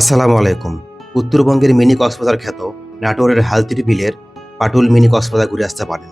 আসসালামু আলাইকুম। উত্তরবঙ্গের মিনি কক্সবাজার খ্যাত নাটোরের হালতির বিলের পাটুল মিনি কক্সবাজার ঘুরে আসতে পারেন।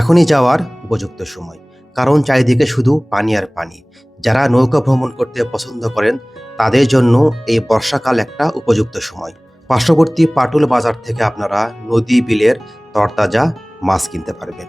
এখনই যাওয়ার উপযুক্ত সময়, কারণ চারিদিকে শুধু পানি আর পানি। যারা নৌকা ভ্রমণ করতে পছন্দ করেন, তাদের জন্য এই বর্ষাকাল একটা উপযুক্ত সময়। পার্শ্ববর্তী পাটুল বাজার থেকে আপনারা নদী বিলের তরতাজা মাছ কিনতে পারবেন।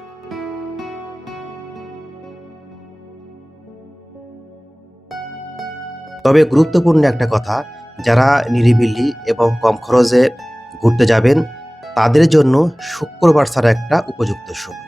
তবে গুরুত্বপূর্ণ একটা কথা যারা নিরিবিলি এবং কম খরচে ঘুরতে যাবেন, তাদের জন্য শুক্রবার ছাড়া একটা উপযুক্ত সময়।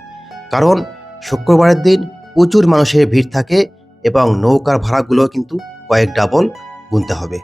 কারণ শুক্রবারের দিন প্রচুর মানুষের ভিড় থাকে এবং নৌকার ভাড়াগুলো কিন্তু কয়েক ডাবল গুনতে হবে।